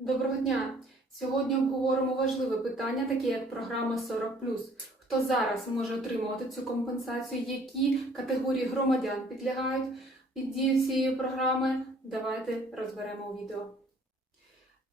Доброго дня! Сьогодні обговоримо важливе питання, таке як програма 40+. Хто зараз може отримувати цю компенсацію? Які категорії громадян підлягають під дію цієї програми? Давайте розберемо відео.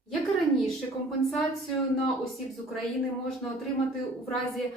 Як і раніше, компенсацію на осіб з України можна отримати у разі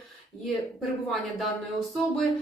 перебування даної особи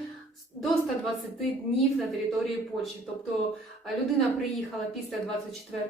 до 120 днів на території Польщі. Тобто е, людина приїхала після 24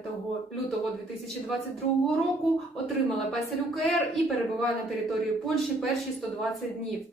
лютого 2022 року, отримала песель УКР і перебуває на території Польщі перші 120 днів.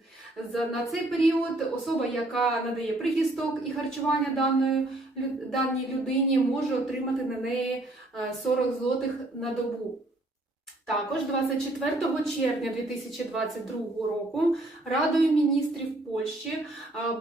На цей період особа, яка надає прихисток і харчування даної даній людині, може отримати на неї е, 40 злотих на добу. Також 24 червня 2022 року Радою міністрів Польщі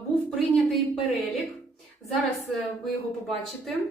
був прийнятий перелік. Зараз е, ви його побачите.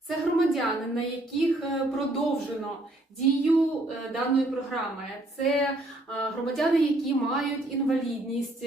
Це громадяни, на яких е, продовжено дію е, даної програми. Це громадяни, які мають інвалідність.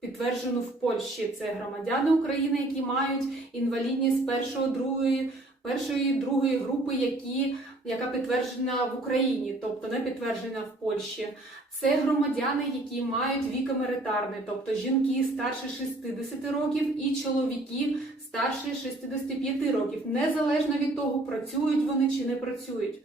Підтверджену в Польщі це громадяни України, які мають інвалідність першої, другої, першої, другої групи, які, яка підтверджена в Україні, тобто не підтверджена в Польщі. Це громадяни, які мають вік емеритарний, тобто жінки старше 60 років і чоловіки старше 65 років, незалежно від того, працюють вони чи не працюють.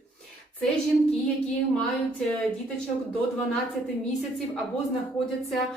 Це жінки, які мають е, діточок до 12 місяців або знаходяться е,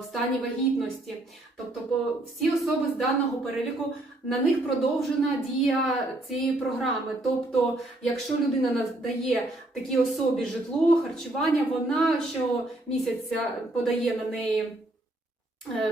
в стані вагітності. Тобто, всі особи з даного переліку на них продовжена дія цієї програми. Тобто, якщо людина надає такій особі житло, харчування, вона щомісяця подає на неї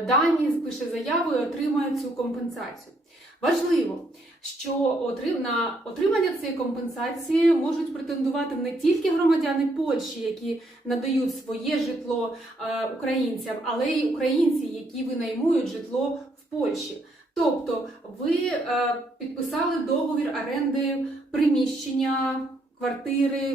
дані, пише заяву і отримує цю компенсацію. Важливо, що на отримання цієї компенсації можуть претендувати не тільки громадяни Польщі, які надають своє житло е, українцям, але й українці, які винаймують житло в Польщі. Тобто, ви е, підписали договір оренди приміщення, квартири,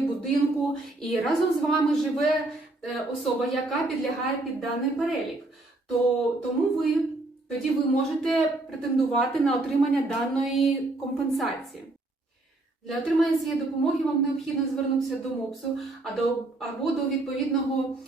будинку, і разом з вами живе е, особа, яка підлягає під даний перелік. То тому ви тоді ви можете претендувати на отримання даної компенсації. Для отримання цієї допомоги вам необхідно звернутися до МОПСу або до відповідного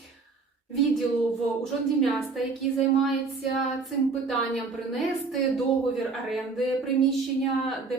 відділу в Ужонді міста, який займається цим питанням, принести договір оренди приміщення, де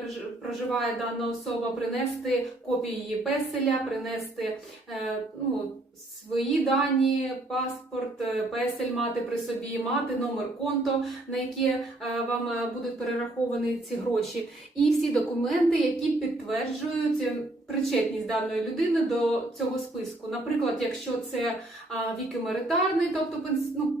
проживає дана особа, принести копію її песеля, принести е, ну, свої дані, паспорт, е, песель мати при собі, мати номер конто, на яке е, вам будуть перераховані ці гроші, і всі документи, які підтверджують причетність даної людини до цього списку. Наприклад, якщо це а, вік тобто ну,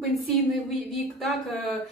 пенсійний вік, так. е,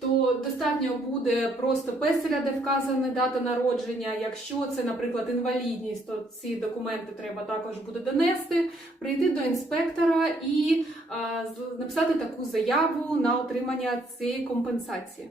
То достатньо буде просто песеля, де вказана дата народження. Якщо це, наприклад, інвалідність, то ці документи треба також буде донести, прийти до інспектора і а, написати таку заяву на отримання цієї компенсації.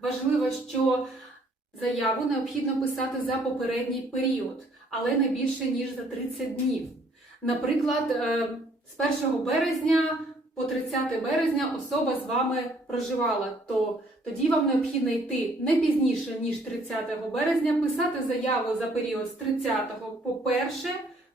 Важливо, що заяву необхідно писати за попередній період, але не більше ніж за 30 днів. Наприклад, е, з 1 березня по 30 березня особа з вами проживала, то тоді вам необхідно йти не пізніше ніж 30 березня, писати заяву за період з 30 по 1,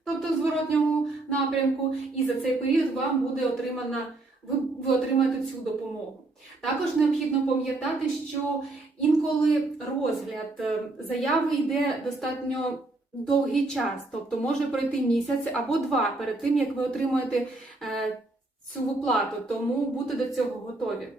тобто зворотньому напрямку, і за цей період вам буде отримана, ви, ви отримаєте цю допомогу. Також необхідно пам'ятати, що інколи розгляд е, заяви йде достатньо довгий час, тобто може пройти місяць або два перед тим, як ви отримаєте е, цю виплату, тому будьте до цього готові.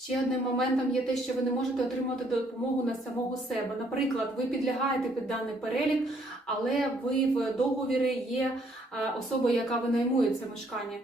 Ще одним моментом є те, що ви не можете отримати допомогу на самого себе. Наприклад, ви підлягаєте під даний перелік, але ви в договірі є е, особа, яка винаймує це мешкання.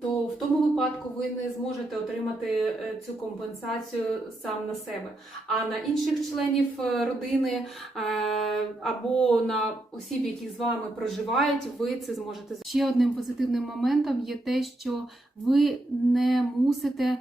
То в тому випадку ви не зможете отримати е, цю компенсацію сам на себе. А на інших членів е, родини або на осіб, які з вами проживають, ви це зможете. Ще одним позитивним моментом є те, що ви не мусите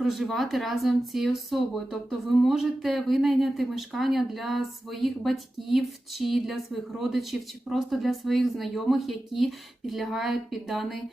проживати разом цією особою. Тобто ви можете винайняти мешкання для своїх батьків, чи для своїх родичів, чи просто для своїх знайомих, які підлягають під даний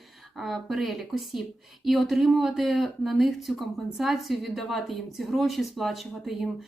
перелік осіб, і отримувати на них цю компенсацію, віддавати їм ці гроші, сплачувати їм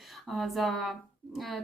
за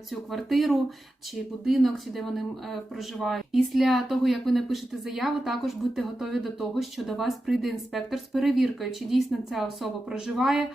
цю квартиру чи будинок, чи де вони е, проживають. Після того, як ви напишете заяву, також будьте готові до того, що до вас прийде інспектор з перевіркою, чи дійсно ця особа проживає,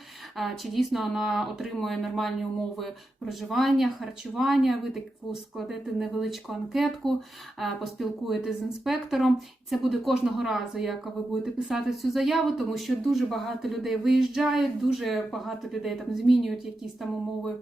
чи дійсно вона отримує нормальні умови проживання, харчування. Ви таку складете невеличку анкетку, а, поспілкуєтесь з інспектором. Це буде кожного разу, як ви будете писати цю заяву, тому що дуже багато людей виїжджають, дуже багато людей там змінюють якісь там умови.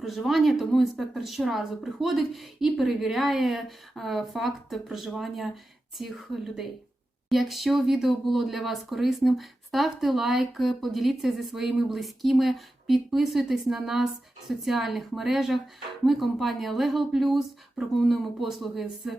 Проживання, тому інспектор щоразу приходить і перевіряє е, факт проживання цих людей. Якщо відео було для вас корисним, ставте лайк, поділіться зі своїми близькими, підписуйтесь на нас в соціальних мережах. Ми компанія Legal Plus, пропонуємо послуги з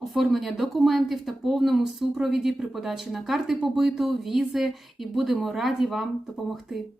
оформлення документів та повному супровіді при подачі на карти побиту, візи і будемо раді вам допомогти.